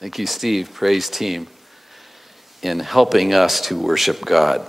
Thank you, Steve, praise team, in helping us to worship God.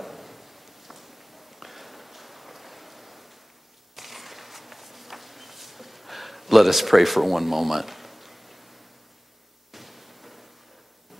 Let us pray for one moment.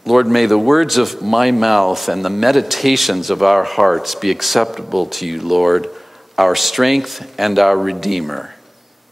Lord, may the words of my mouth and the meditations of our hearts be acceptable to you, Lord, our strength and our Redeemer.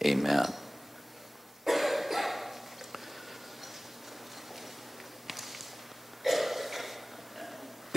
Amen.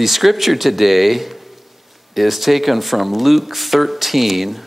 The scripture today is taken from Luke 13,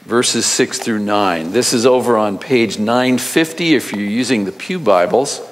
verses 6 through 9. This is over on page 950 if you're using the Pew Bibles.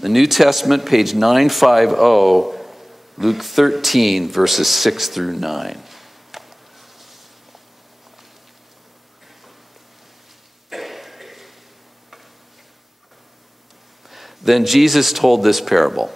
The New Testament, page 950, Luke 13, verses 6 through 9. Then Jesus told this parable.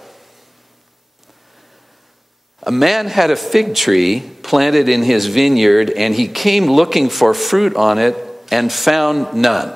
A man had a fig tree planted in his vineyard, and he came looking for fruit on it and found none.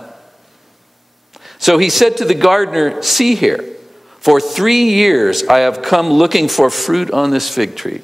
So he said to the gardener, See here, for three years I have come looking for fruit on this fig tree,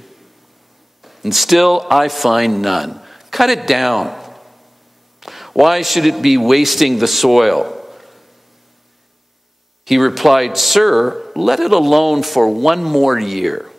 and still I find none. Cut it down. Why should it be wasting the soil? He replied, Sir, let it alone for one more year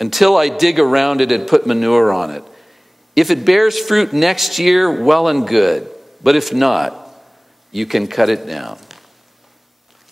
until I dig around it and put manure on it. If it bears fruit next year, well and good. But if not, you can cut it down.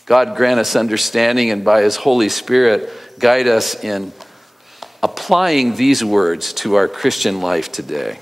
God grant us understanding and by His Holy Spirit guide us in applying these words to our Christian life today.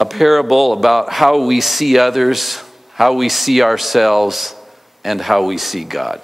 A parable about how we see others how we see ourselves, and how we see God.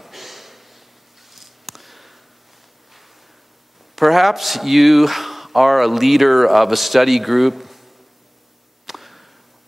Perhaps you are a leader of a study group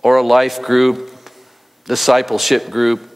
or a life group, discipleship group,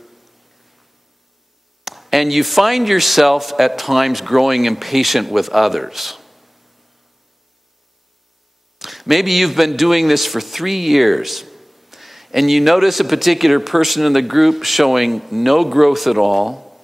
and you find yourself at times growing impatient with others. Maybe you've been doing this for three years and you notice a particular person in the group showing no growth at all,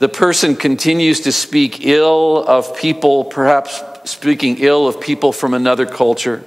the person continues to speak ill of people, perhaps speaking ill of people from another culture.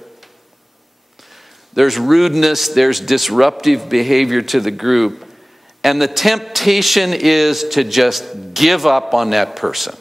There's rudeness, there's disruptive behavior to the group, and the temptation is to just give up on that person.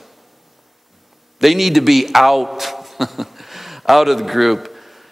They need to be out, out of the group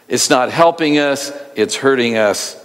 it's not helping us, it's hurting us,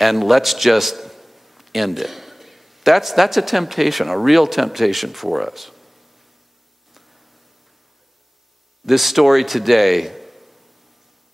and let's just end it. That's, that's a temptation, a real temptation for us. This story today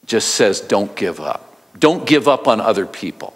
just says don't give up. Don't give up on other people.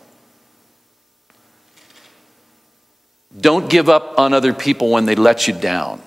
Don't give up on other people when they let you down.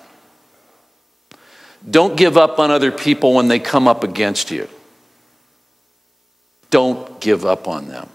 Don't give up on other people when they come up against you. Don't give up on them.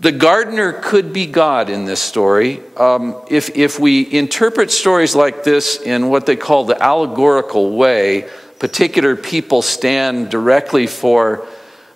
The gardener could be God in this story. Um, if, if we interpret stories like this in what they call the allegorical way, particular people stand directly for,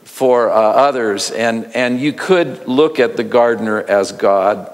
for uh, others, and, and you could look at the gardener as God,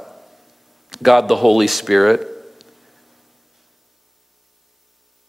God the Holy Spirit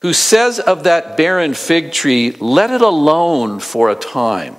who says of that barren fig tree, Let it alone for a time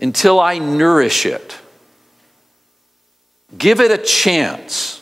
until I nourish it. Give it a chance.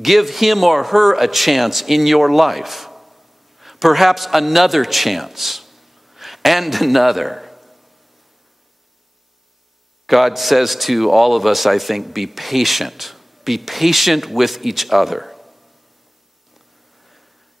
Give him or her a chance in your life. Perhaps another chance and another. God says to all of us, I think, be patient. Be patient with each other.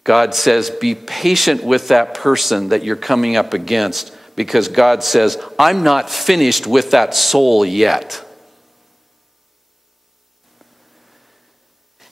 God says, be patient with that person that you're coming up against because God says, I'm not finished with that soul yet.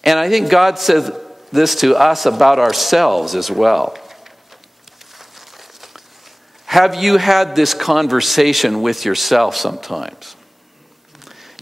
And I think God says this to us about ourselves as well. Have you had this conversation with yourself sometimes?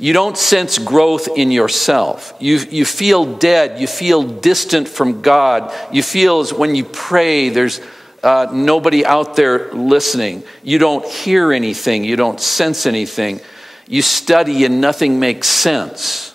You don't sense growth in yourself. You, you feel dead. You feel distant from God. You feel as when you pray, there's, uh, nobody out there listening. You don't hear anything, you don't sense anything. You study and nothing makes sense.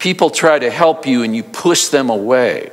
People try to help you and you push them away.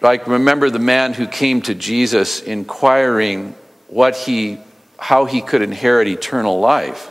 Like, remember the man who came to Jesus inquiring what he, how he could inherit eternal life.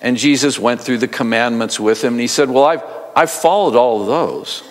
And Jesus went through the commandments with him and he said, Well, I've, I've followed all of those.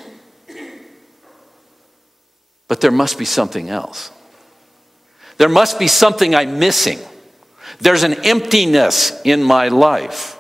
But there must be something else. There must be something I'm missing. There's an emptiness in my life.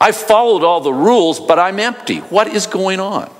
I followed all the rules, but I'm empty. What is going on?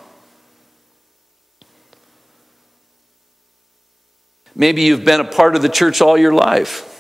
Maybe you've been a part of the church all your life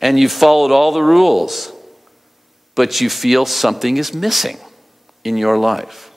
and you've followed all the rules, but you feel something is missing in your life.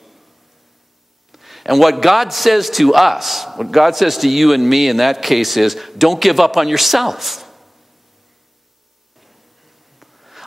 And what God says to us, what God says to you and me in that case is don't give up on yourself.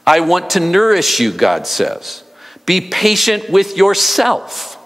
I want to nourish you, God says. Be patient with yourself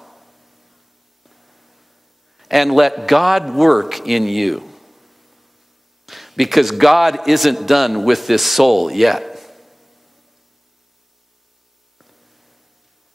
and let God work in you. Because God isn't done with this soul yet.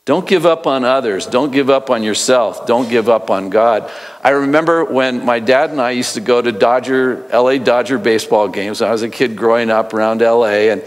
Don't give up on others. Don't give up on yourself. Don't give up on God. I remember when my dad and I used to go to Dodger, LA Dodger baseball games. I was a kid growing up around LA, and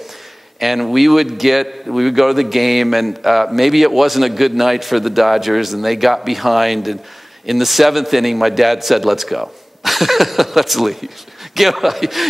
and we would get we would go to the game, and uh, maybe it wasn't a good night for the Dodgers, and they got behind, and in the seventh inning, my dad said, Let's go. Let's leave.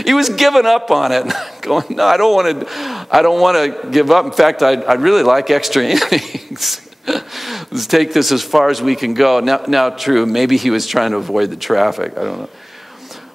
He was giving up on it. Going, no, I don't want to. I don't want to give up. In fact, I I really like extra innings. Let's take this as far as we can go. Now, now, true. Maybe he was trying to avoid the traffic. I don't know.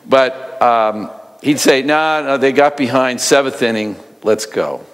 But um, he'd say, "No, nah, they got behind seventh inning. Let's go.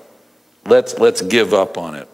Let's let's give up on it."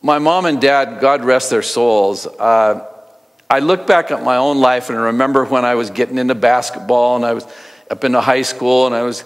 My mom and dad, God rest their souls, uh, I look back at my own life and remember when I was getting into basketball and I was up into high school and I was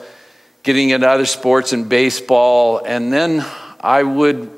getting into other sports and baseball, and then I would,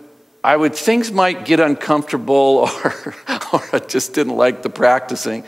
I would things might get uncomfortable or, or I just didn't like the practicing.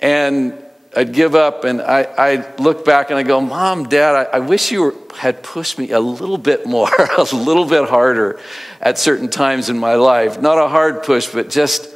And I'd give up and I, I look back and I go, Mom, Dad, I, I wish you were, had pushed me a little bit more, a little bit harder at certain times in my life. Not a hard push, but just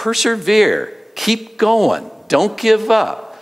persevere. Keep going. Don't give up.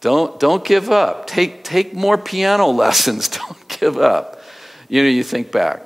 Don't, don't give up. Take, take more piano lessons. Don't give up. You know, you think back.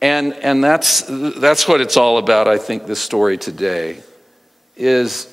And, and that's, that's what it's all about, I think, this story today, is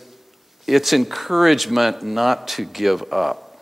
it's encouragement not to give up.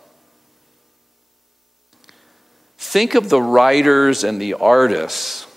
Think of the writers and the artists,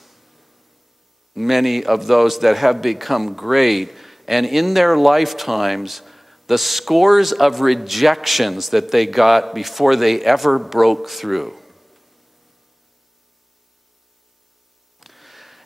many of those that have become great, and in their lifetimes, the scores of rejections that they got before they ever broke through.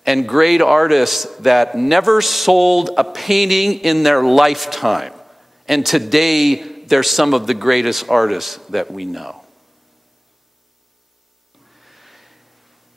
And great artists that never sold a painting in their lifetime. And today, they're some of the greatest artists that we know.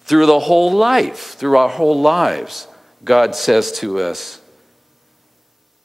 Through the whole life, through our whole lives, God says to us,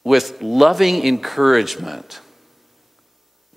with loving encouragement,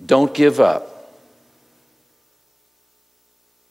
don't give up.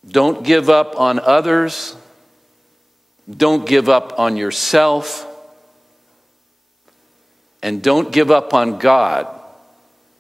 Don't give up on others. Don't give up on yourself. And don't give up on God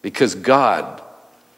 because God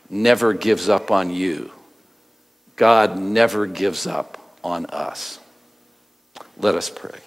never gives up on you. God never gives up on us. Let us pray.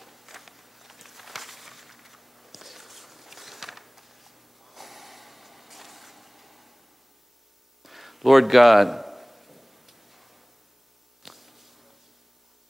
Lord God,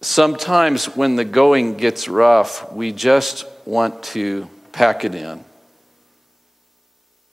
sometimes when the going gets rough, we just want to pack it in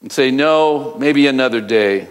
and say, No, maybe another day,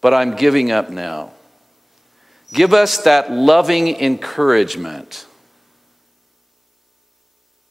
but I'm giving up now. Give us that loving encouragement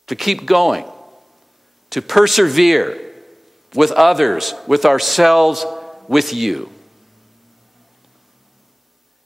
to keep going, to persevere with others, with ourselves, with you.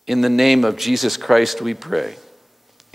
In the name of Jesus Christ, we pray.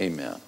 Amen.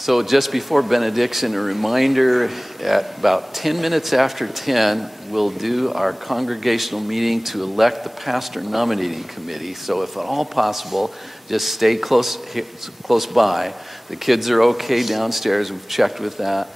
So, just before benediction, a reminder at about 10 minutes after 10, we'll do our congregational meeting to elect the pastor nominating committee. So, if at all possible, just stay close, close by. The kids are okay downstairs, we've checked with that.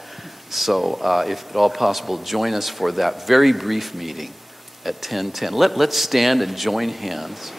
So, uh, if at all possible, join us for that very brief meeting at 10:10. Let, let's stand and join hands.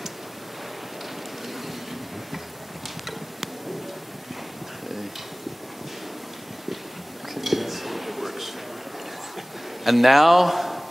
And now,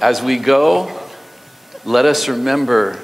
as we go, let us remember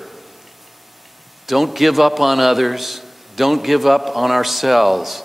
don't give up on others, don't give up on ourselves,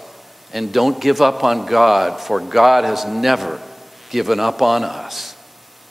and don't give up on God, for God has never given up on us.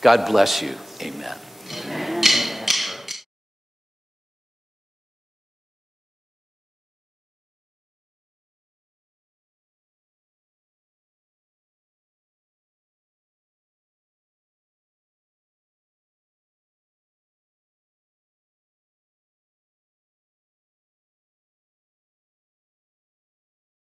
God bless you. Amen. Amen.